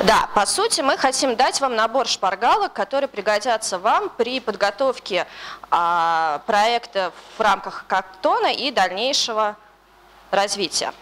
Да, по сути мы хотим дать вам набор шпаргалок, которые пригодятся вам при подготовке а, проекта в рамках кактона и дальнейшего развития.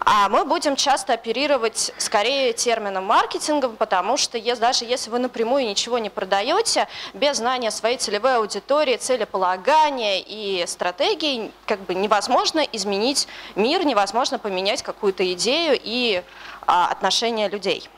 А мы будем часто оперировать скорее термином маркетингом, потому что даже если вы напрямую ничего не продаете, без знания своей целевой аудитории, целеполагания и стратегии, как бы невозможно изменить мир, невозможно поменять какую-то идею и а, отношения людей.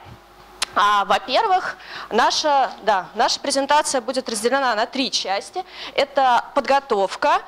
А, Во-первых, наша, да, наша презентация будет разделена на три части. Это подготовка,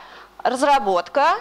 разработка,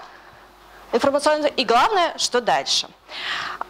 информационная и главное, что дальше.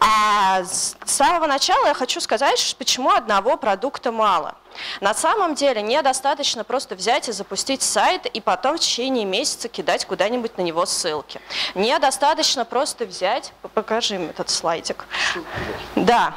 А с самого начала я хочу сказать, почему одного продукта мало. На самом деле недостаточно просто взять и запустить сайт и потом в течение месяца кидать куда-нибудь на него ссылки. Недостаточно просто взять, покажи им этот слайдик. Да.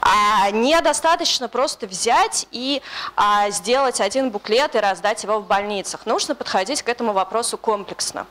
А, недостаточно просто взять и а, сделать один буклет и раздать его в больницах. Нужно подходить к этому вопросу комплексно.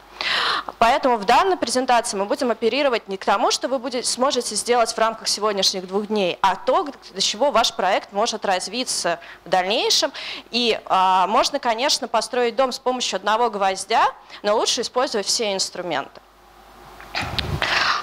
Поэтому в данной презентации мы будем оперировать не к тому, что вы будете, сможете сделать в рамках сегодняшних двух дней, а то, до чего ваш проект может развиться в дальнейшем. И а, можно, конечно, построить дом с помощью одного гвоздя, но лучше использовать все инструменты.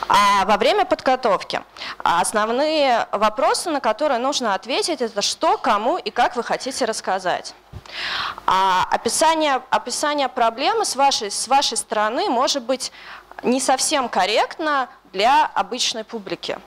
А во время подготовки основные вопросы, на которые нужно ответить, это что, кому и как вы хотите рассказать. А описание, описание проблемы с вашей, с вашей стороны может быть не совсем корректно для обычной публики.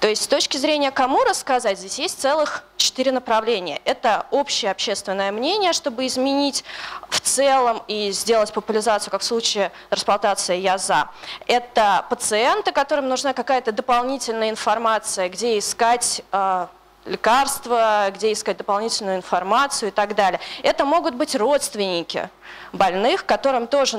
То есть с точки зрения кому рассказать, здесь есть целых четыре направления. Это общее общественное мнение, чтобы изменить в целом и сделать популяризацию, как в случае трансплантации «Я за». Это пациенты, которым нужна какая-то дополнительная информация, где искать э, лекарства, где искать дополнительную информацию и так далее. Это могут быть родственники больных, которым тоже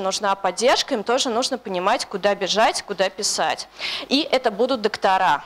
нужна поддержка, им тоже нужно понимать, куда бежать, куда писать. И это будут доктора.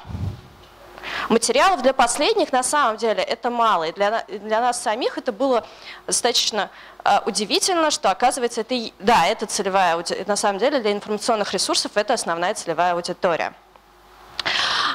Материалов для последних на самом деле это мало. И для, для нас самих это было достаточно э, удивительно, что оказывается, это, да, это целевая аудитория. На самом деле для информационных ресурсов это основная целевая аудитория.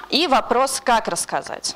И вопрос, как рассказать.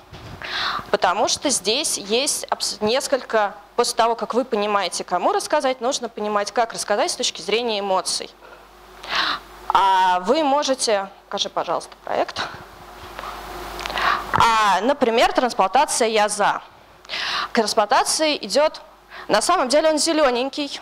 Потому что здесь есть несколько, после того, как вы понимаете, кому рассказать, нужно понимать, как рассказать с точки зрения эмоций. А вы можете, покажи, пожалуйста, проект. А, например, трансплантация «Я за». К трансплантации идет, на самом деле он зелененький,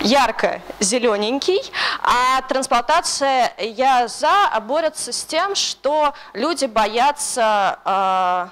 ярко зелененький, а трансплантация я за а борется с тем, что люди боятся э,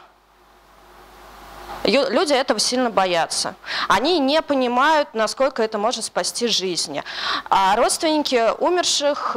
Люди этого сильно боятся. Они не понимают, насколько это может спасти жизни. А родственники умерших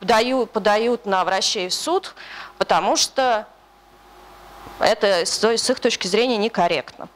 подают, подают на врачей в суд, потому что это с их точки зрения некорректно.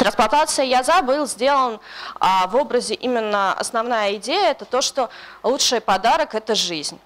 Трансплантация яза был сделан а, в образе именно основная идея, это то, что лучший подарок – это жизнь.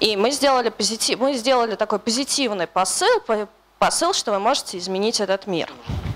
И мы сделали, позитив, мы сделали такой позитивный посыл, посыл, что вы можете изменить этот мир.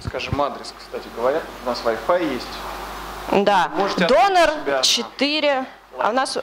Скажем, адрес, кстати говоря, у нас Wi-Fi есть. Да, донор 4, а у нас э,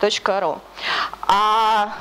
live.ru. А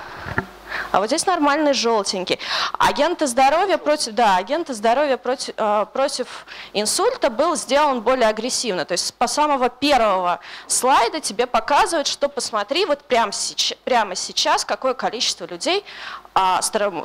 а вот здесь нормальный желтенький. Агенты здоровья против, да, агенты здоровья против, э, против инсульта был сделан более агрессивно. То есть по самого первого слайда тебе показывают, что посмотри вот прямо сейчас, прямо сейчас какое количество людей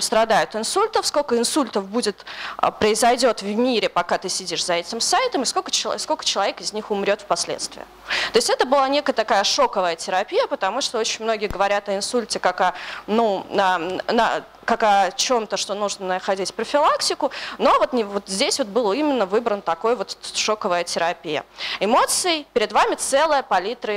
страдают инсультов, сколько инсультов будет, а, произойдет в мире, пока ты сидишь за этим сайтом, и сколько, сколько человек из них умрет впоследствии. То есть это была некая такая шоковая терапия, потому что очень многие говорят о инсульте как о, ну, на, на, как о чем-то, что нужно находить профилактику, но вот, вот здесь вот был именно выбран такой вот шоковая терапия. Эмоций, перед вами целая палитра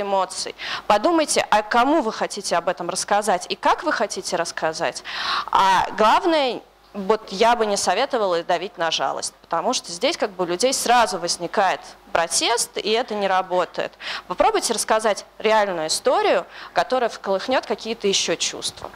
эмоций. Подумайте, а кому вы хотите об этом рассказать и как вы хотите рассказать. А главное, вот я бы не советовала давить на жалость, потому что здесь как бы у людей сразу возникает протест, и это не работает. Попробуйте рассказать реальную историю, которая вколыхнет какие-то еще чувства.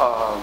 А,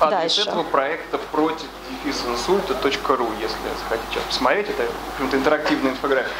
адрес Дальше. этого проекта против инсульта.ру, если захотите сейчас посмотреть, это в общем-то, интерактивная инфографика.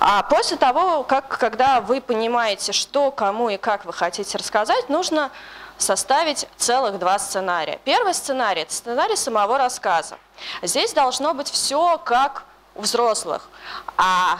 А после того, как, когда вы понимаете, что, кому и как вы хотите рассказать, нужно составить целых два сценария. Первый сценарий – это сценарий самого рассказа. Здесь должно быть все как у взрослых. А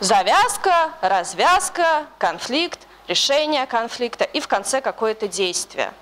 завязка, развязка, конфликт, решение конфликта и в конце какое-то действие.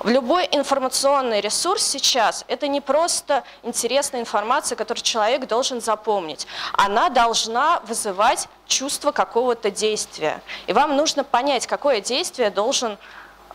В любой информационный ресурс сейчас это не просто интересная информация, которую человек должен запомнить. Она должна вызывать чувство какого-то действия. И вам нужно понять, какое действие должен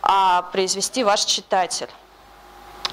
а, произвести ваш читатель.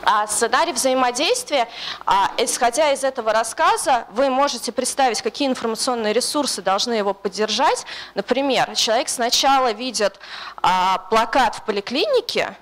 А сценарий взаимодействия, а, исходя из этого рассказа, вы можете представить, какие информационные ресурсы должны его поддержать. Например, человек сначала видит а, плакат в поликлинике,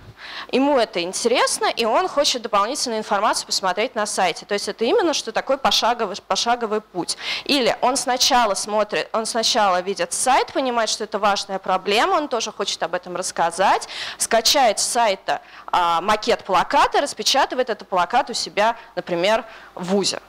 ему это интересно, и он хочет дополнительную информацию посмотреть на сайте. То есть это именно что такое пошаговый, пошаговый путь. Или он сначала смотрит, он сначала видит сайт, понимает, что это важная проблема, он тоже хочет об этом рассказать, скачает с сайта а, макет плаката, распечатывает этот плакат у себя, например, в ВУЗе.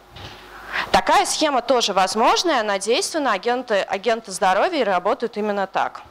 Такая схема тоже возможная, она действенна, агенты, агенты здоровья работают именно так.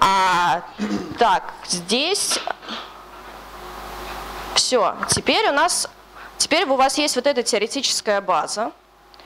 А, так, здесь все. Теперь у нас, теперь у вас есть вот эта теоретическая база,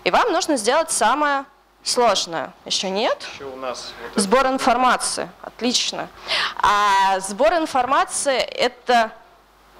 и вам нужно сделать самое сложное. Еще нет? Еще у нас вот Сбор информации. Отлично. А сбор информации – это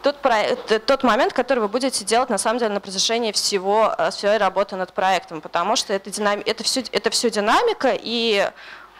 тот, это тот момент, который вы будете делать на самом деле на протяжении всего э, своей работы над проектом, потому что это, динами, это, все, это все динамика, и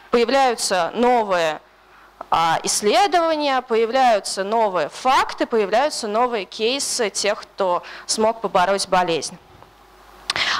появляются новые исследования, появляются новые факты, появляются новые кейсы тех, кто смог побороть болезнь.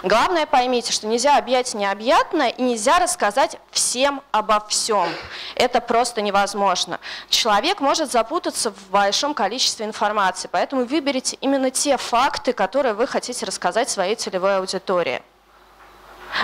Главное поймите, что нельзя объять необъятное и нельзя рассказать всем обо всем. Это просто невозможно. Человек может запутаться в большом количестве информации, поэтому выберите именно те факты, которые вы хотите рассказать своей целевой аудитории.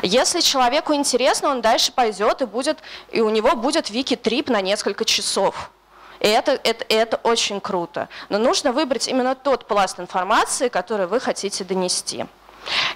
Если человеку интересно, он дальше пойдет и, будет, и у него будет вики-трип на несколько часов. И это, это, это очень круто. Но нужно выбрать именно тот пласт информации, который вы хотите донести.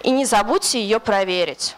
И не забудьте ее проверить.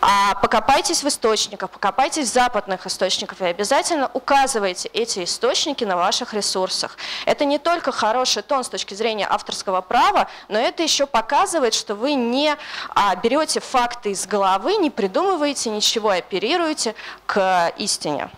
А покопайтесь в источниках, покопайтесь в западных источниках и обязательно указывайте эти источники на ваших ресурсах. Это не только хороший тон с точки зрения авторского права, но это еще показывает, что вы не а, берете факты из головы, не придумываете ничего, оперируете к истине.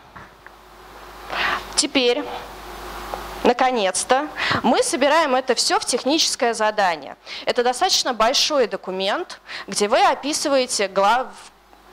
Теперь Наконец-то мы собираем это все в техническое задание. Это достаточно большой документ, где вы описываете глав,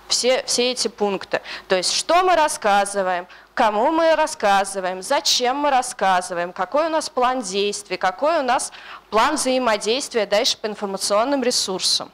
все, все эти пункты. То есть, что мы рассказываем, кому мы рассказываем, зачем мы рассказываем, какой у нас план действий, какой у нас план взаимодействия дальше по информационным ресурсам.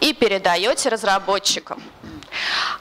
И передаете разработчикам.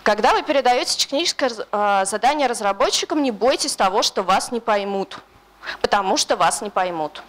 Когда вы передаете техническое э, задание разработчикам, не бойтесь того, что вас не поймут, потому что вас не поймут.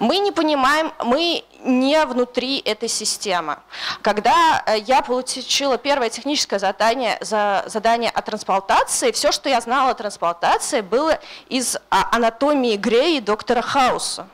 Мы не понимаем, мы не внутри этой системы. Когда э, я получила первое техническое задание, задание о трансплантации, все, что я знала о трансплантации, было из а, анатомии Грея и доктора Хауса.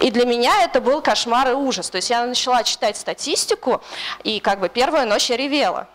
И для меня это был кошмар и ужас. То есть я начала читать статистику, и как бы первую ночь я ревела.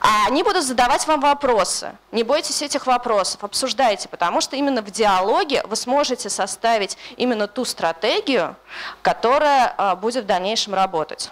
А они будут задавать вам вопросы. Не бойтесь этих вопросов, обсуждайте, потому что именно в диалоге вы сможете составить именно ту стратегию, которая а, будет в дальнейшем работать.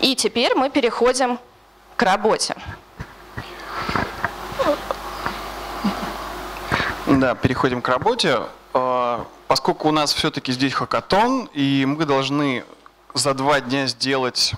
И теперь мы переходим к работе. Да, переходим к работе. Поскольку у нас все-таки здесь хакатон, и мы должны за два дня сделать,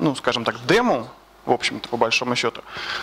ну, скажем так, демо, в общем-то, по большому счету,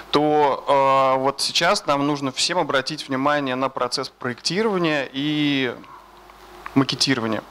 то э, вот сейчас нам нужно всем обратить внимание на процесс проектирования и макетирования.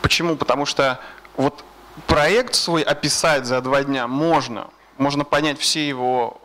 Почему? Потому что вот проект свой описать за два дня можно, можно понять все его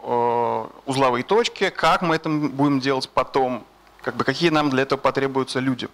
э, узловые точки, как мы это будем делать потом, как бы какие нам для этого потребуются люди.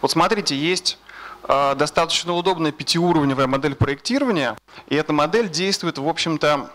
Вот смотрите, есть э, достаточно удобная пятиуровневая модель проектирования, и эта модель действует, в общем-то,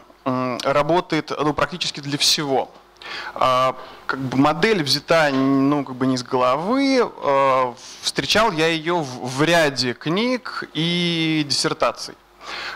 работает ну, практически для всего. А, как бы модель взята ну, как бы не с головы. А, встречал я ее в, ряде книг и диссертаций,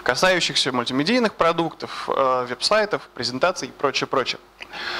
касающихся мультимедийных продуктов, а, веб-сайтов, презентаций и прочее, прочее.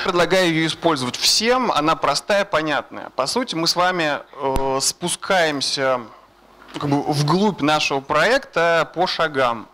Предлагаю ее использовать всем, она простая, понятная. По сути, мы с вами э, спускаемся как бы, вглубь нашего проекта по шагам.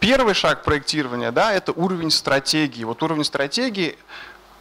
Первый шаг проектирования, да, это уровень стратегии. Вот уровень стратегии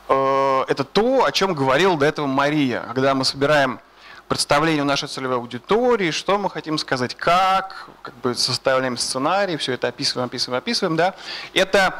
Э, это то, о чем говорила до этого Мария, когда мы собираем представление у нашей целевой аудитории, что мы хотим сказать, как, как бы составляем сценарий, все это описываем, описываем, описываем, да. Это,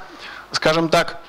скажем так,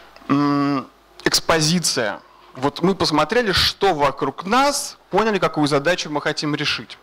экспозиция. Вот мы посмотрели, что вокруг нас, поняли, какую задачу мы хотим решить.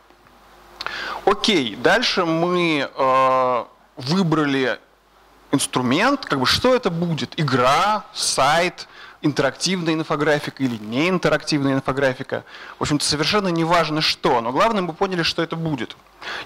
Окей, дальше мы э, выбрали инструмент, как бы что это будет, игра, сайт, интерактивная инфографика или не интерактивная инфографика. В общем-то, совершенно не важно что, но главное, мы поняли, что это будет.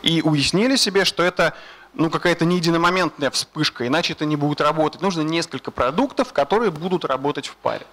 И уяснили себе, что это ну, какая-то не единомоментная вспышка, иначе это не будет работать. Нужно несколько продуктов, которые будут работать в паре.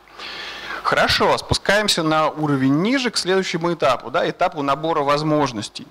Хорошо, спускаемся на уровень ниже к следующему этапу, да, этапу набора возможностей.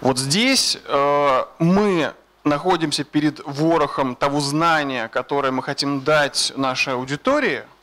Вот здесь э, мы находимся перед ворохом того знания, которое мы хотим дать нашей аудитории –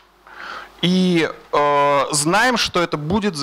и э, знаем, что это будет,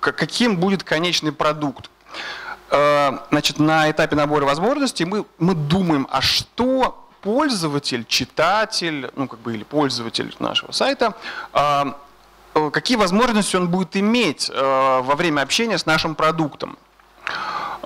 каким будет конечный продукт. Э, значит, на этапе набора возможностей мы, мы думаем, а что пользователь, читатель, ну как бы или пользователь нашего сайта, э, э какие возможности он будет иметь э, во время общения с нашим продуктом.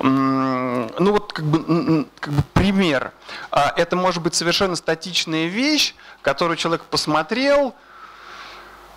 Ну вот как бы, как бы пример. А, это может быть совершенно статичная вещь, которую человек посмотрел, Э,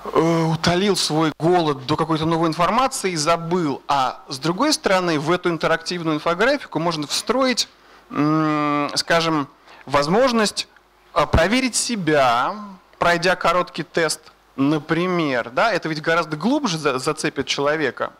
утолил свой голод до какой-то новой информации и забыл. А с другой стороны, в эту интерактивную инфографику можно встроить, скажем, возможность э, проверить себя, пройдя короткий тест, например. Да, это ведь гораздо глубже зацепит человека.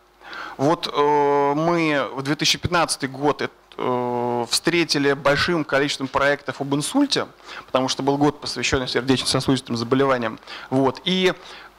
Вот э, мы в 2015 год э, встретили большим количеством проектов об инсульте, потому что был год посвященный сердечно-сосудистым заболеваниям. Вот. И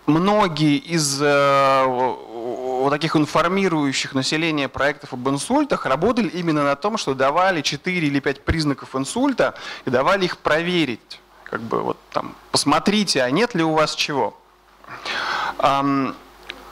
многие из э, вот таких информирующих население проектов об инсультах работали именно на том, что давали 4 или 5 признаков инсульта и давали их проверить. Как бы вот там, посмотрите, а нет ли у вас чего.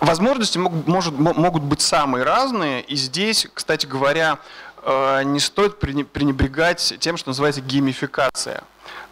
Возможности могут, может, могут быть самые разные, и здесь, кстати говоря, э, не стоит пренебрегать тем, что называется геймификация.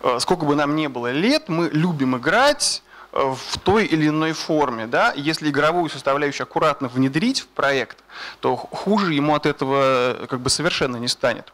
Э, сколько бы нам ни было лет, мы любим играть, в той или иной форме. Да? Если игровую составляющую аккуратно внедрить в проект, то хуже ему от этого как бы совершенно не станет.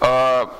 А,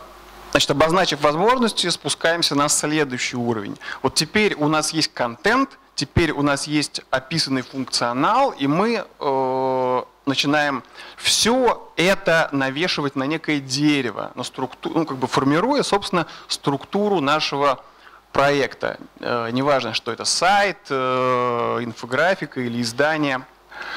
значит, обозначив возможности, спускаемся на следующий уровень. Вот теперь у нас есть контент, теперь у нас есть описанный функционал, и мы э, начинаем все это навешивать на некое дерево, на структуру, ну, как бы формируя, собственно, структуру нашего проекта. Э, неважно, что это сайт, э, инфографика или издание.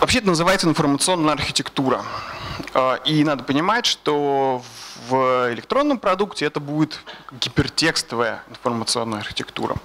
Вообще это называется информационная архитектура. Э, и надо понимать, что в электронном продукте это будет гипертекстовая информационная архитектура.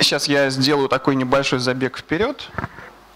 Сейчас я сделаю такой небольшой забег вперед.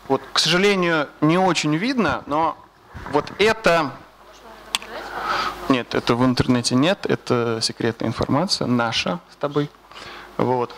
Вот, к сожалению, не очень видно, но вот это нет, это в интернете нет, это секретная информация, наша с тобой. Вот.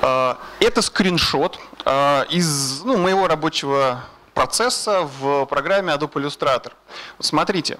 А, это скриншот а, из ну, моего рабочего процесса в программе Adobe Illustrator. Смотрите,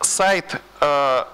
сайт а,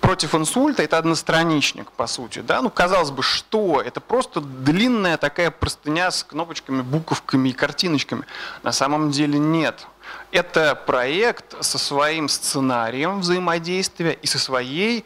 против инсульта это одностраничник, по сути. Да? Ну, казалось бы, что? Это просто длинная такая простыня с кнопочками, буковками и картиночками. На самом деле нет. Это проект со своим сценарием взаимодействия и со, своей,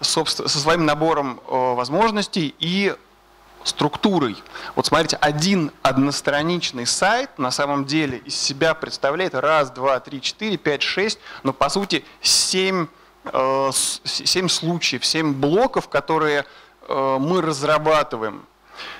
со своим набором э, возможностей и структурой. Вот смотрите, один одностраничный сайт на самом деле из себя представляет раз, два, три, четыре, пять, шесть, но по сути семь, э, семь случаев, семь блоков, которые э, мы разрабатываем.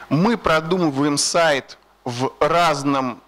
Мы продумываем сайт в разном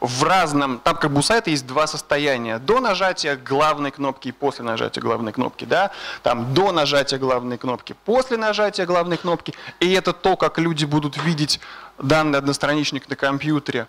в разном, там как бы у сайта есть два состояния. До нажатия главной кнопки и после нажатия главной кнопки. Да? Там до нажатия главной кнопки, после нажатия главной кнопки. И это то, как люди будут видеть данный одностраничник на компьютере.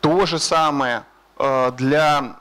То же самое э, для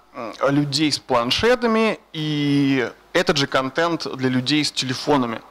людей с планшетами и этот же контент для людей с телефонами.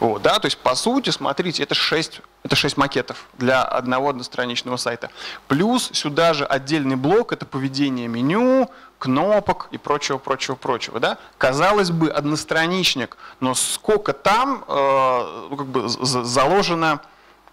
Вот, да, то есть, по сути, смотрите, это 6, это 6 макетов для одного одностраничного сайта. Плюс сюда же отдельный блок – это поведение меню, кнопок и прочего, прочего, прочего. Да? Казалось бы, одностраничник, но сколько там э, ну, как бы заложено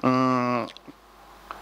э,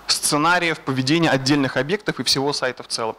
сценариев поведения отдельных объектов и всего сайта в целом.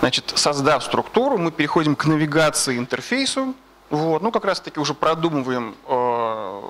Значит, создав структуру, мы переходим к навигации интерфейсу, вот, ну, как раз-таки уже продумываем, э,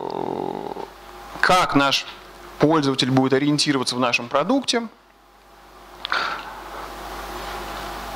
как наш пользователь будет ориентироваться в нашем продукте.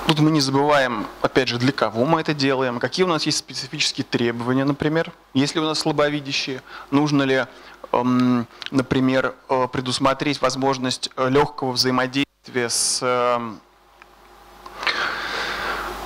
Тут мы не забываем, опять же, для кого мы это делаем, какие у нас есть специфические требования, например. Если у нас слабовидящие, нужно ли, эм, например, э, предусмотреть возможность э, легкого взаимодействия с эм,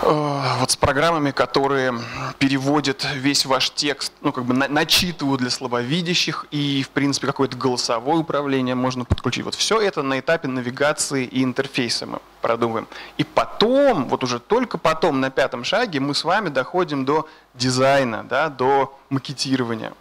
вот с программами, которые переводят весь ваш текст, ну, как бы на, начитывают для слабовидящих, и, в принципе, какое-то голосовое управление можно подключить. Вот все это на этапе навигации и интерфейса мы продумываем. И потом, вот уже только потом, на пятом шаге, мы с вами доходим до дизайна, да, до макетирования.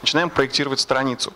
Начинаем проектировать страницу.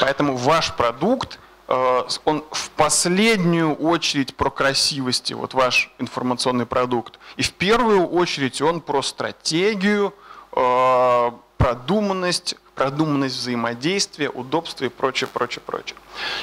Поэтому ваш продукт – Э, он в последнюю очередь про красивости, вот ваш информационный продукт. И в первую очередь он про стратегию, э, продуманность, продуманность взаимодействия, удобство и прочее, прочее, прочее.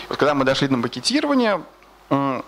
вот когда мы дошли до макетирования, мы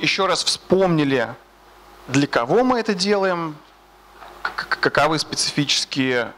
еще раз вспомнили, для кого мы это делаем, каковы специфические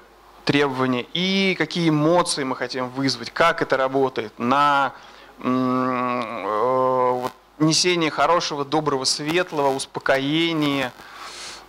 требования и какие эмоции мы хотим вызвать, как это работает на Э, несение хорошего, доброго, светлого, успокоения,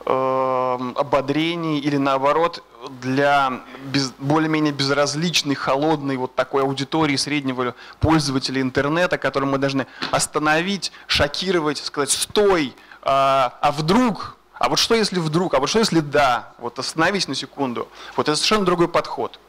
э, ободрения или наоборот для без, более-менее безразличной, холодной вот такой аудитории среднего пользователя интернета, которую мы должны остановить, шокировать, сказать «стой», а, а вдруг, а вот что если вдруг, а вот что если да, вот остановись на секунду. Вот это совершенно другой подход.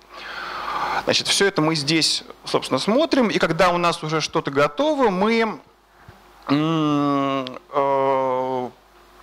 Значит, все это мы здесь, собственно, смотрим, и когда у нас уже что-то готово, мы э,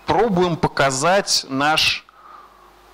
пробуем показать наш,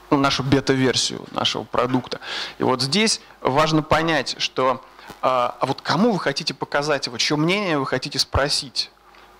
ну, нашу бета-версию нашего продукта. И вот здесь важно понять, что а, а вот кому вы хотите показать его, чье мнение вы хотите спросить.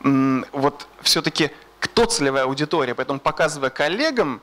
Вот все-таки кто целевая аудитория, поэтому показывая коллегам,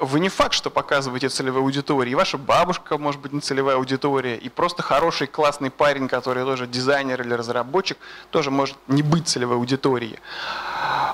вы не факт, что показываете целевой аудитории. И ваша бабушка может быть не целевая аудитория, и просто хороший, классный парень, который тоже дизайнер или разработчик, тоже может не быть целевой аудиторией.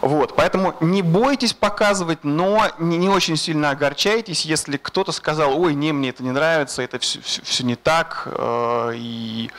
Вот, поэтому не бойтесь показывать, но не, не очень сильно огорчайтесь, если кто-то сказал, ой, не, мне это не нравится, это все, все, все не так, э, и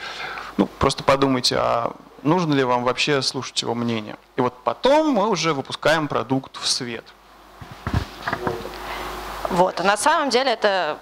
ну, просто подумайте, а нужно ли вам вообще слушать его мнение. И вот потом мы уже выпускаем продукт в свет. Вот. А на самом деле это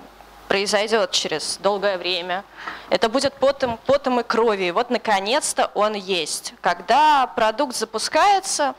произойдет через долгое время. Это будет потом, потом и крови. И вот наконец-то он есть. Когда продукт запускается,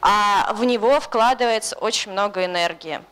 а в него вкладывается очень много энергии.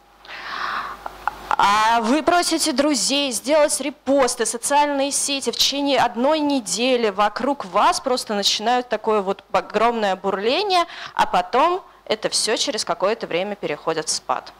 А вы просите друзей сделать репосты, социальные сети. В течение одной недели вокруг вас просто начинают такое вот огромное бурление, а потом это все через какое-то время переходит в спад.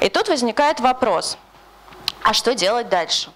И тут возникает вопрос, а что делать дальше?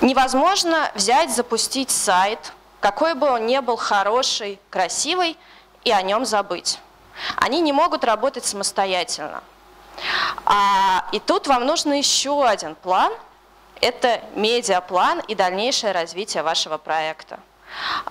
Невозможно взять, запустить сайт, какой бы он ни был хороший, красивый, и о нем забыть. Они не могут работать самостоятельно. А, и тут вам нужен еще один план. Это медиаплан и дальнейшее развитие вашего проекта.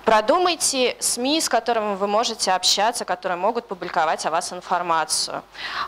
Продумайте СМИ, с которыми вы можете общаться, которые могут публиковать о вас информацию.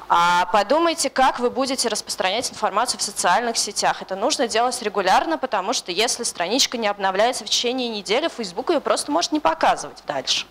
А подумайте, как вы будете распространять информацию в социальных сетях. Это нужно делать регулярно, потому что если страничка не обновляется в течение недели, Facebook ее просто может не показывать дальше.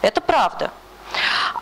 Это правда.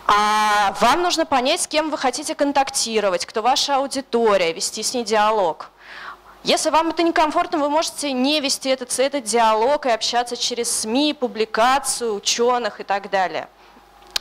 А вам нужно понять, с кем вы хотите контактировать, кто ваша аудитория, вести с ней диалог. Если вам это некомфортно, вы можете не вести этот, этот диалог и общаться через СМИ, публикацию, ученых и так далее.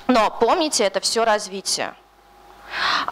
Но помните, это все развитие.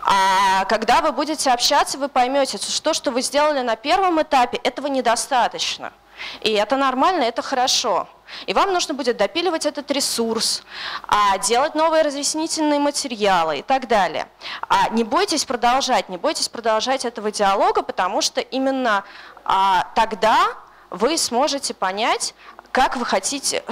А когда вы будете общаться, вы поймете, что то, что вы сделали на первом этапе, этого недостаточно. И это нормально, это хорошо. И вам нужно будет допиливать этот ресурс, а, делать новые разъяснительные материалы и так далее. А не бойтесь продолжать, не бойтесь продолжать этого диалога, потому что именно а, тогда вы сможете понять, как вы хотите,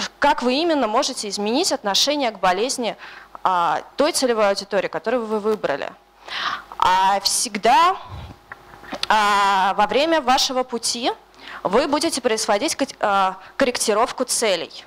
как вы именно можете изменить отношение к болезни той целевой аудитории, которую вы выбрали. Всегда во время вашего пути вы будете производить а, корректировку целей.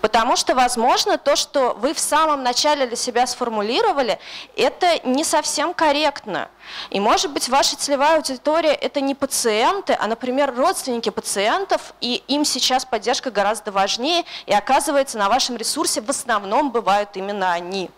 Потому что, возможно, то, что вы в самом начале для себя сформулировали, это не совсем корректно. И, может быть, ваша целевая аудитория – это не пациенты, а, например, родственники пациентов, и им сейчас поддержка гораздо важнее, и оказывается, на вашем ресурсе в основном бывают именно они.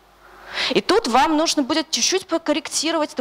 И тут вам нужно будет чуть-чуть покорректировать,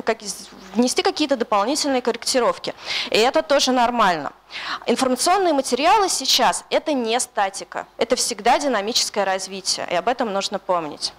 внести какие-то дополнительные корректировки. И это тоже нормально. Информационные материалы сейчас – это не статика, это всегда динамическое развитие, и об этом нужно помнить.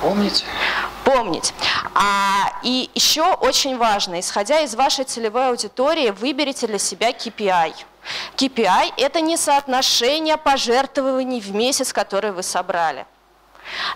Помнить? Помнить. А, и еще очень важно, исходя из вашей целевой аудитории, выберите для себя KPI. KPI – это не соотношение пожертвований в месяц, которые вы собрали.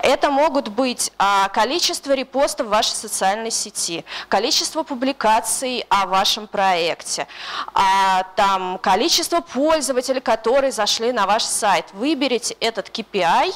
Это могут быть а, количество репостов в вашей социальной сети, количество публикаций о вашем проекте, а, там, количество пользователей, которые зашли на ваш сайт. Выберите этот KPI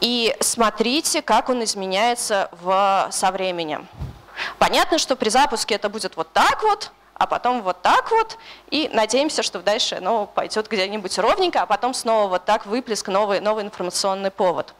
и смотрите, как он изменяется в, со временем. Понятно, что при запуске это будет вот так вот, а потом вот так вот, и надеемся, что дальше оно пойдет где-нибудь ровненько, а потом снова вот так выплеск, новый, новый информационный повод.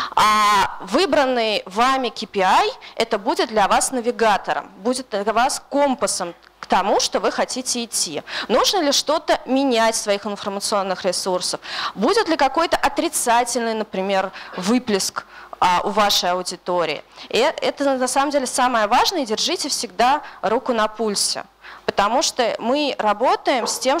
А выбранный вами KPI это будет для вас навигатором, будет для вас компасом к тому, что вы хотите идти. Нужно ли что-то менять в своих информационных ресурсах? Будет ли какой-то отрицательный, например, выплеск а, у вашей аудитории? И это на самом деле самое важное, держите всегда руку на пульсе. Потому что мы работаем с тем,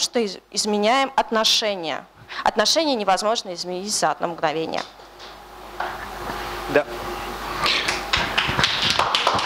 что изменяем отношения. Отношения невозможно изменить за одно мгновение. Да.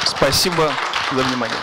Спасибо за внимание.